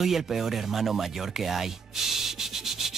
Soy el peor hermano mayor que hay.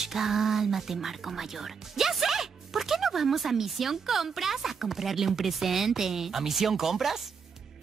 Cálmate, Marco Mayor. ¡Ya sé! ¿Por qué no vamos a Misión Compras a comprarle un presente? ¿A misión compras?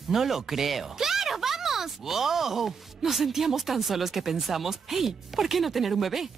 No lo creo. ¡Claro, vamos! ¡Wow! Nos sentíamos tan solos que pensamos, hey, ¿por qué no tener un bebé?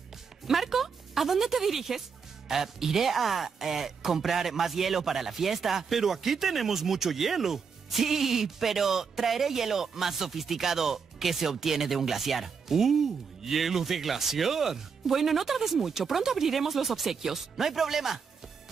Marco, ¿a dónde te diriges? Eh, iré a eh, comprar más hielo para la fiesta. Pero aquí tenemos mucho hielo. Sí, pero traeré hielo más sofisticado que se obtiene de un glaciar. ¡Uh! ¡Hielo de glaciar! Bueno, no tardes mucho, pronto abriremos los obsequios. No hay problema.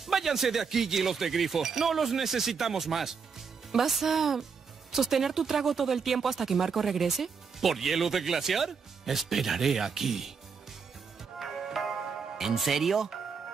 Váyanse de aquí, hielos de grifo. No los necesitamos más. ¿Vas a sostener tu trago todo el tiempo hasta que Marco regrese? ¿Por hielo de glaciar? Esperaré aquí. ¿En serio?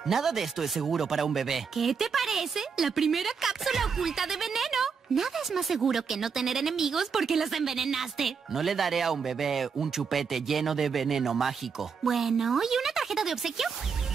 Nada de esto es seguro para un bebé. ¿Qué te parece? La primera cápsula oculta de veneno. Nada es más seguro que no tener enemigos porque los envenenaste. No le daré a un bebé un chupete lleno de veneno mágico. Bueno, ¿y una tarjeta de obsequio?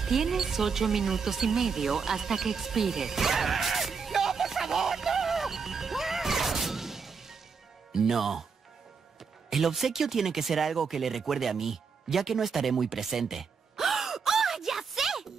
Tienes ocho minutos y medio hasta que expire. No. El obsequio tiene que ser algo que le recuerde a mí, ya que no estaré muy presente. ¡Oh, ya sé!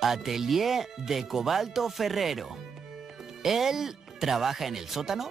Atelier de Cobalto Ferrero. Él trabaja en el sótano.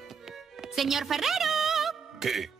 Señor Ferrero. ¿Qué?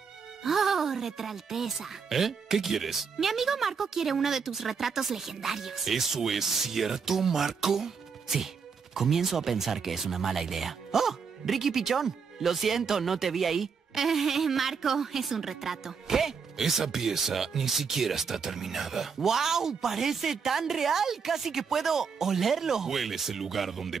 Oh, retralteza. ¿Eh? ¿Qué quieres? Mi amigo Marco quiere uno de tus retratos legendarios. ¿Eso es cierto, Marco? Sí, comienzo a pensar que es una mala idea. ¡Oh! Ricky Pichón. Lo siento, no te vi ahí. Eh, Marco, es un retrato. ¿Qué? Esa pieza ni siquiera está terminada. ¡Wow! Parece tan real. Casi que puedo olerlo. Hueles el lugar donde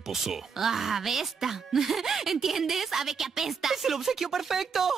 posó. Ah, besta. ¿Entiendes? Sabe que apesta. ¡Es el obsequio perfecto!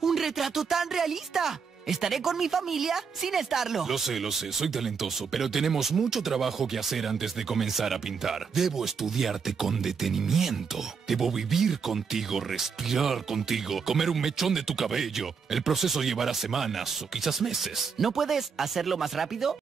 ¡Un retrato tan realista! Estaré con mi familia sin estarlo. Lo sé, lo sé, soy talentoso, pero tenemos mucho trabajo que hacer antes de comenzar a pintar. Debo estudiarte con detenimiento. Debo vivir contigo, respirar contigo, comer un mechón de tu cabello. El proceso llevará semanas o quizás meses. ¿No puedes hacerlo más rápido?